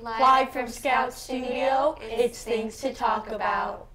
Live from Scout Studio, it's things to talk about.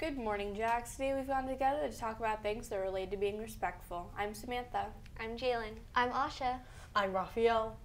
Good morning, Jacks. Today we've gone together to talk about things that are related to being respectful. I'm Samantha. I'm Jalen. I'm Asha. I'm Raphael.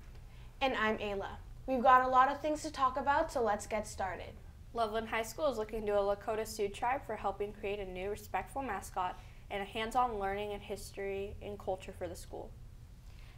And I'm Ayla. We've got a lot of things to talk about, so let's get started. Loveland High School is looking to a Lakota Sioux tribe for helping create a new respectful mascot and a hands-on learning and history and culture for the school.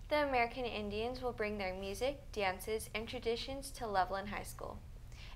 The American Indians will bring their music, dances, and traditions to Loveland High School.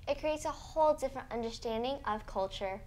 It creates a whole different understanding of culture.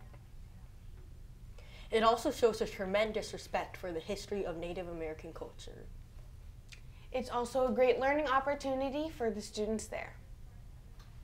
It also shows a tremendous respect for the history of Native American culture. It's also a great learning opportunity for the students there.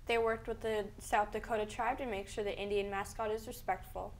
They worked with the South Dakota tribe to make sure the Indian mascot is respectful.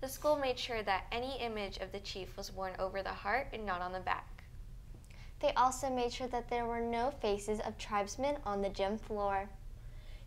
The school made sure that any image of the chief was worn over the heart and not on the back. They also made sure that there were no faces of tribesmen on the gym floor.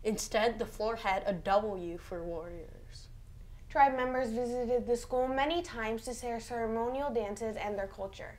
Instead, the floor had a W for warriors. Tribe members visited the school many times to share ceremonial dances and their culture.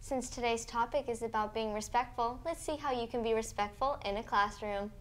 Since today's topic is about being respectful, let's see how you can be respectful in a classroom.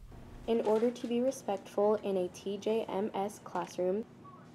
In order to be respectful in a TJMS classroom,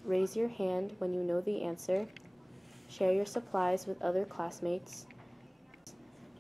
raise your hand when you know the answer, share your supplies with other classmates,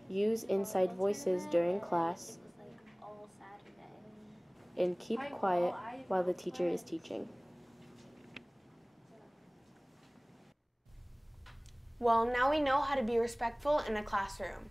use inside voices during class, and keep quiet while the teacher is teaching. Well, now we know how to be respectful in a classroom.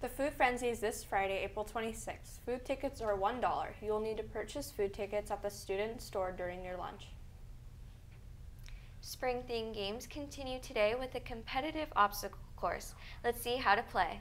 The Food Frenzy is this Friday, April 26th. Food tickets are $1. You'll need to purchase food tickets at the student store during your lunch. Spring themed games continue today with a competitive obstacle course. Let's see how to play.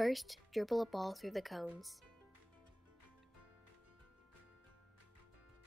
First, dribble a ball through the cones.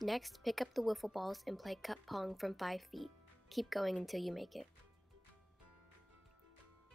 Next, pick up the wiffle balls and play cup pong from 5 feet. Keep going until you make it.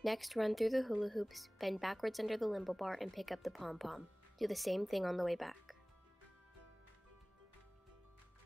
Next, run through the hula hoops, bend backwards under the limbo bar, and pick up the pom pom. Do the same thing on the way back.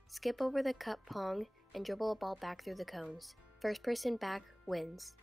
Skip over the cup pong and dribble a ball back through the cones. First person back wins.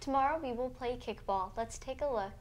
Tomorrow we will play kickball. Let's take a look.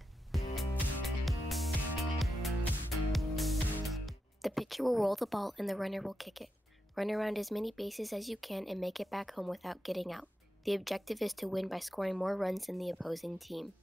The pitcher will roll the ball and the runner will kick it. Run around as many bases as you can and make it back home without getting out. The objective is to win by scoring more runs than the opposing team.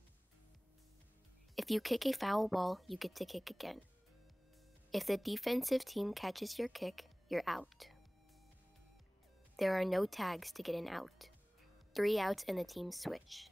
If you kick a foul ball, you get to kick again. If the defensive team catches your kick, you're out. There are no tags to get an out. Three outs and the team switch.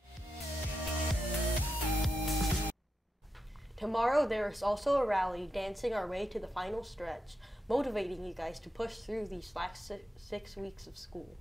Tomorrow there is also a rally dancing our way to the final stretch, motivating you guys to push through these last six weeks of school.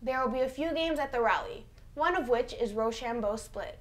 There will be a few games at the rally, one of which is Rochambeau Split.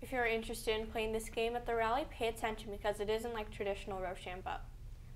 If you're interested in playing this game at the rally, pay attention because it isn't like traditional Rochambeau.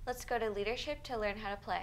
Let's go to leadership to learn how to play.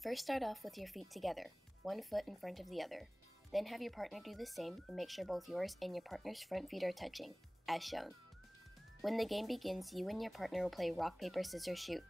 First start off with your feet together, one foot in front of the other. Then have your partner do the same and make sure both yours and your partner's front feet are touching, as shown. When the game begins, you and your partner will play rock, paper, scissors, shoot.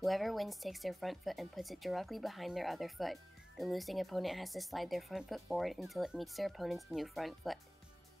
Whoever wins takes their front foot and puts it directly behind their other foot. The losing opponent has to slide their front foot forward until it meets their opponent's new front foot.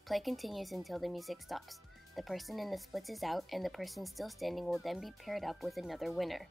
Play continues until the music stops. The person in the splits is out, and the person still standing will then be paired up with another winner.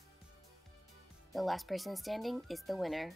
The last person standing is the winner.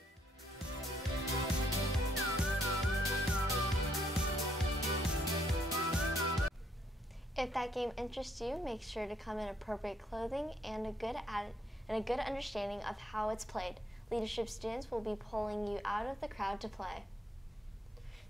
If that game interests you, make sure to come in appropriate clothing and a good ad- and a good understanding of how it's played. Leadership students will be pulling you out of the crowd to play.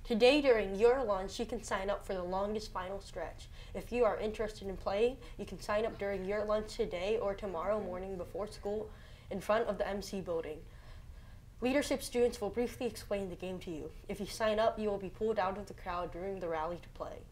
Today during your lunch, you can sign up for the longest final stretch. If you are interested in playing, you can sign up during your lunch today or tomorrow morning before school in front of the MC building. Leadership students will briefly explain the game to you. If you sign up, you will be pulled out of the crowd during the rally to play.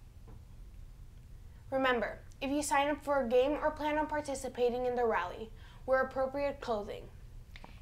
Remember, if you sign up for a game or plan on participating in the rally, wear appropriate clothing.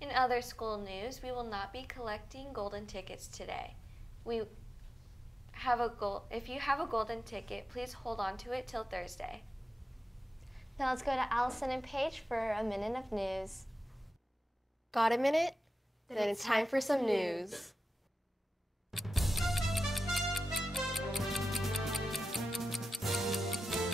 In other school news, we will not be collecting golden tickets today. We have a goal. If you have a golden ticket, please hold on to it till Thursday. Now let's go to Allison and Paige for a minute of news. Got a minute? Then it's time for some news.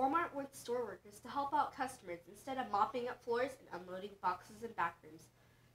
Walmart wants store workers to help out customers instead of mopping up floors and unloading boxes in back rooms.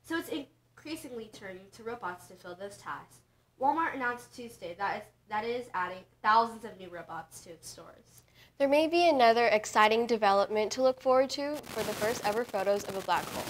So it's increasingly turning to robots to fill those tasks. Walmart announced Tuesday that is, that it is adding thousands of new robots to its stores. There may be another exciting development to look forward to for the first ever photos of a black hole.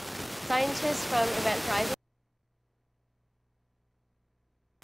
Scientists from Event Horizon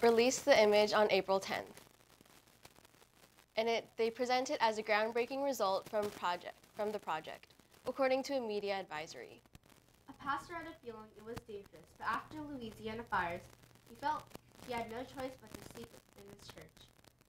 released the image on April 10th. And it, they present it as a groundbreaking result from, project, from the project, according to a media advisory. A pastor had a feeling it was dangerous, but after Louisiana fires, he felt he had no choice but to sleep in his church.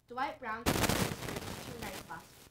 Dwight Brown came to his church two nights last week.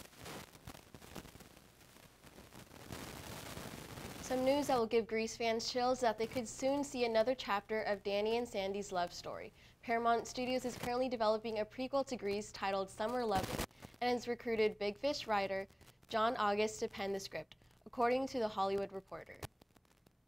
Some news that will give Grease fans chills that they could soon see another chapter of Danny and Sandy's love story. Paramount Studios is currently developing a prequel to Grease titled Summer Lovin' and has recruited Big Fish writer John August to pen the script, according to The Hollywood Reporter.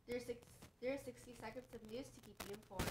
There's, six, there's 60 seconds of news to keep you informed.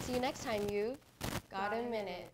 See you next time, you got, Got a minute.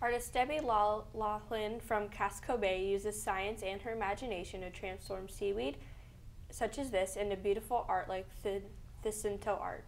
Artist Debbie Law- Laughlin from Casco Bay uses science and her imagination to transform seaweed, such as this, into beautiful art like the Jacinto art.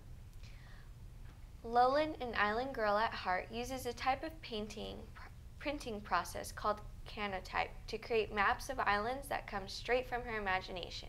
Lowland, an island girl at heart, uses a type of painting pr- printing process called cyanotype to create maps of islands that come straight from her imagination.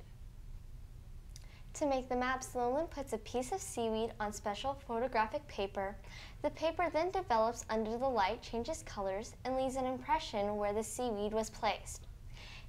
To make the maps, Lowland puts a piece of seaweed on special photographic paper. The paper then develops under the light, changes colors, and leaves an impression where the seaweed was placed.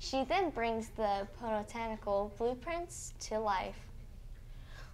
She then brings the botanical blueprints to life.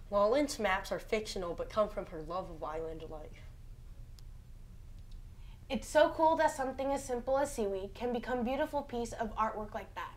Lawland's maps are fictional but come from her love of island life. It's so cool that something as simple as seaweed can become beautiful piece of artwork like that.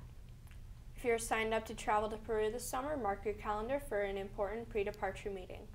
If you're signed up to travel to Peru this summer, mark your calendar for an important pre departure meeting.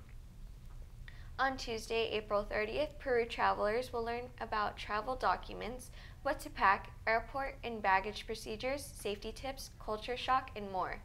On Tuesday, April 30th, Peru travelers will learn about travel documents, what to pack, airport and baggage procedures, safety tips, culture shock, and more.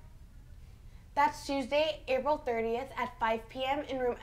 That's Tuesday, April 30th at 5 p.m. in room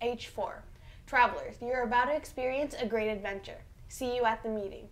MH4. Travelers, you're about to experience a great adventure. See you at the meeting.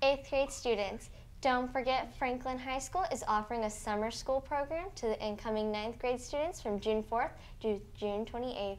Eighth grade students, don't forget Franklin High School is offering a summer school program to the incoming ninth grade students from June 4th to June 28th.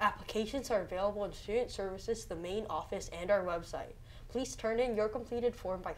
Applications are available in Student Services, the main office, and our website. Please turn in your completed form by,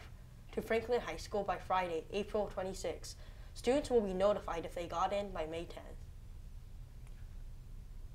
to Franklin High School by Friday, April 26. Students will be notified if they got in by May 10th.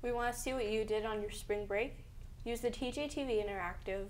We want to see what you did on your spring break. Use the TJTV Interactive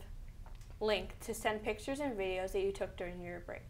link to send pictures and videos that you took during your break.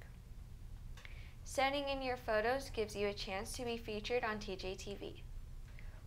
Sending in your photos gives you a chance to be featured on TJTV.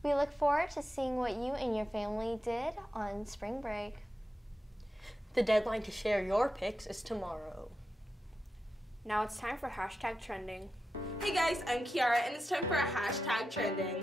We look forward to seeing what you and your family did on spring break. The deadline to share your pics is tomorrow. Now it's time for hashtag trending. Hey guys, I'm Kiara, and it's time for a hashtag trending.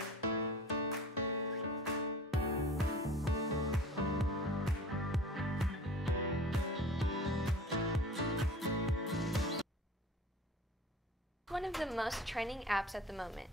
One of the most trending apps at the moment.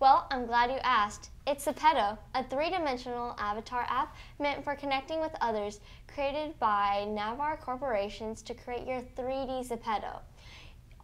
Well, I'm glad you asked. It's Zepeto, a three dimensional avatar app meant for connecting with others, created by Naver Corporations to create your 3D Zepeto.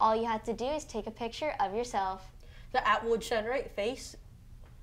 All you have to do is take a picture of yourself. The app will generate face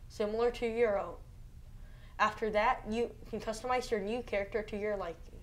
similar to your own. After that, you can customize your new character to your liking.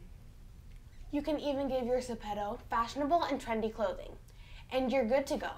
You can even give your Zepeto fashionable and trendy clothing. And you're good to go.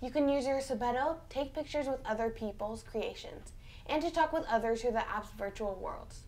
You can use your Zepeto, take pictures with other people's creations, and to talk with others through the app's virtual worlds.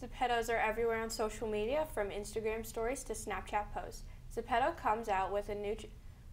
Zepetos are everywhere on social media, from Instagram stories to Snapchat posts. Zepeto comes out with a new,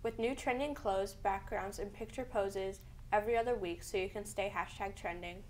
with new trending clothes, backgrounds, and picture poses every other week, so you can stay hashtag trending.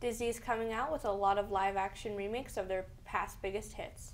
Disney's coming out with a lot of live action remakes of their past biggest hits.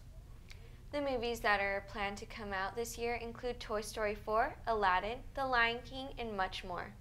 The movies that are planned to come out this year include Toy Story 4, Aladdin, The Lion King, and much more.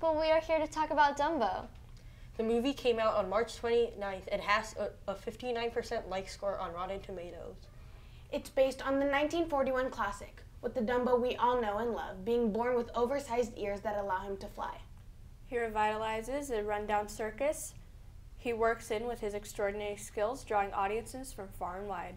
But we are here to talk about Dumbo. The movie came out on March 29th and has a, a 59% like score on Rotten Tomatoes. It's based on the 1941 classic, with the Dumbo we all know and love being born with oversized ears that allow him to fly. He revitalizes a rundown circus. He works in with his extraordinary skills, drawing audiences from far and wide.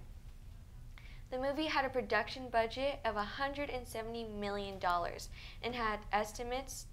The movie had a production budget of $170 million and had estimates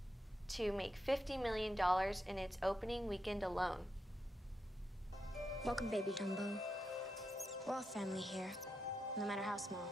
to make $50 million in its opening weekend alone. Welcome, baby Dumbo. We're all family here, no matter how small.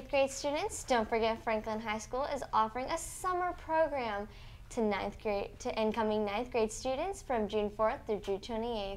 Eighth grade students, don't forget Franklin High School is offering a summer program to ninth grade to incoming ninth grade students from June 4th through June 28th.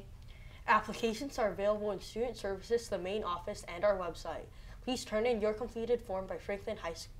Applications are available in Student Services, the main office, and our website. Please turn in your completed form by Franklin High School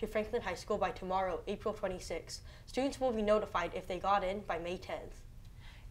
to Franklin High School by tomorrow, April 26. Students will be notified if they got in by May 10th.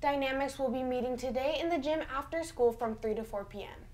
Dynamics will be meeting today in the gym after school from 3 to 4 p.m.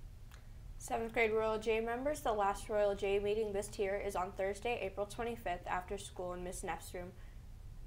Seventh grade Royal J members, the last Royal J meeting this year is on Thursday, April 25th after school in Miss Neff's room,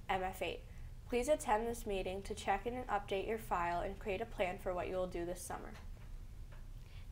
MF8. Please attend this meeting to check in and update your file and create a plan for what you will do this summer.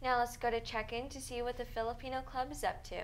Now let's go to check in to see what the Filipino Club is up to.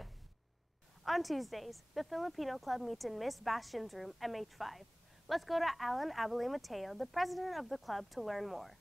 On Tuesdays, the Filipino Club meets in Miss Bastion's room, MH5. Let's go to Alan Abele Mateo, the president of the club, to learn more.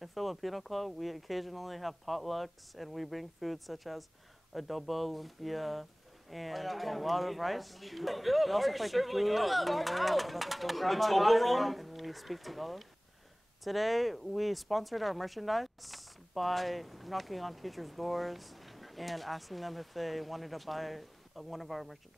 In Filipino Club, we occasionally have potlucks and we bring food such as adobo, lumpia, and a lot of rice. We also play Kahoot, we learn about the Philippines, and we speak Tagalog. Today, we sponsored our merchandise by knocking on teachers' doors and asking them if they wanted to buy uh, one of our merchandise.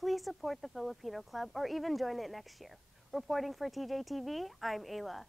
Please support the Filipino Club or even join it next year. Reporting for TJTV, I'm Ayla.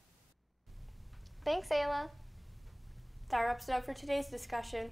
Thanks, Ayla. That wraps it up for today's discussion.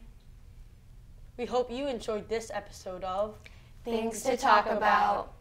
We hope you enjoyed this episode of Things to talk about.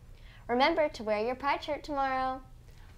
Remember to wear your pride shirt tomorrow.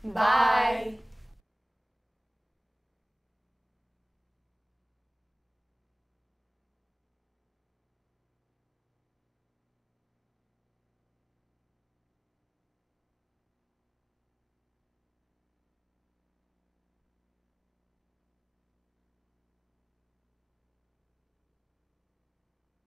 Bye.